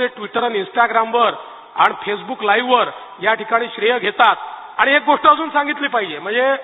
ते ट्विटर आणि इंस्टाग्रामवर आणि फेसबुक लाईव्हवर या ठिकाणी श्रेय घेतात. आणि एक गोष्ट अजून सांगितली पाहिजे म्हणजे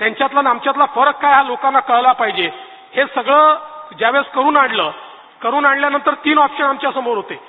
त्यांच्यातला आणि आमच्यातला फरक काय हा लोकांना कळला पाहिजे. हे सगळं ज्यावेळेस करून आणलं करून आणल्यानंतर तीन ऑप्शन आमच्यासमोर होते.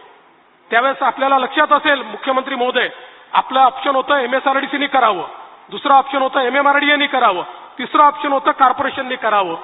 त्यावेळेस आपल्याला लक्षात असेल मुख्यमंत्री महोदय आपलं ऑप्शन होतं एमएसआरडीसीनी करावं. दुसरं ऑप्शन होतं एमएमआरडीएनी करावं. तिसरं ऑप्शन होतं कॉर्पोरेशननी करावं.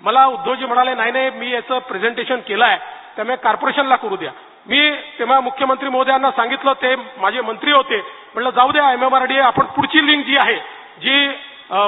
मला उद्धवजी म्हणाले नाही नाही मी याचं प्रेझेंटेशन केलं आहे त्यामुळे कॉर्पोरेशनला करू द्या. मी तेव्हा मुख्यमंत्री महोदयांना सांगितलं ते माझे मंत्री होते. म्हटलं जाऊ द्या एमएमआरडीए आपण पुढची लिंक जी आहे जी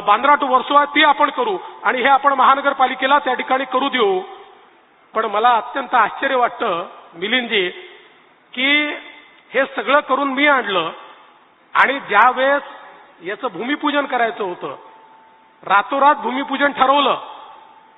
बांद्रा टू वर्सोवा ती आपण करू आणि हे आपण महानगरपालिकेला त्या ठिकाणी करू देऊ. पण मला अत्यंत आश्चर्य वाटतं मिलिंदजी की हे सगळं करून मी आणलं आणि ज्या वेळेस याचं भूमिपूजन करायचं होतं रातोरात भूमिपूजन ठरवलं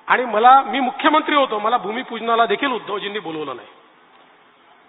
आणि मला मी मुख्यमंत्री होतो मला भूमिपूजनाला देखील उद्धवजींनी बोलवलं नाही.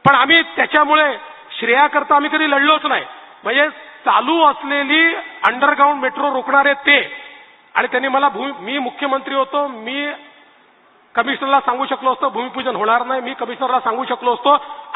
पण आम्ही त्याच्यामुळे श्रेयाकरता आम्ही कधी लढलोच नाही. म्हणजे चालू असलेली अंडरग्राऊंड मेट्रो रोखणारे ते आणि त्यांनी मला मी मुख्यमंत्री होतो मी कमिशनरला सांगू शकलो असतो भूमिपूजन होणार नाही मी कमिशनरला सांगू शकलो असतो.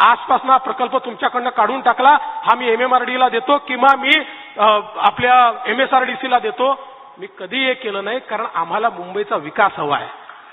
आजपासून हा प्रकल्प तुमच्याकडनं काढून टाकला हा मी एमएमआरडीला देतो किंवा मी आपल्या एमएसआरडीसीला देतो. मी कधी हे केलं नाही कारण आम्हाला मुंबईचा विकास हवा आहे.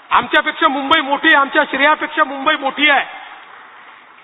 आमच्यापेक्षा मुंबई मोठी आहे आमच्या श्रेयापेक्षा मुंबई मोठी आहे.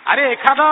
अरे एखादा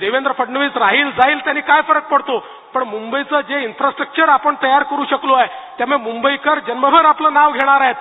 देवेंद्र फडणवीस राहील जाईल त्यांनी काय फरक पडतो? पण मुंबईचं जे इन्फ्रास्ट्रक्चर आपण तयार करू शकलो आहे त्यामुळे मुंबईकर जन्मभर आपलं नाव घेणार आहेत.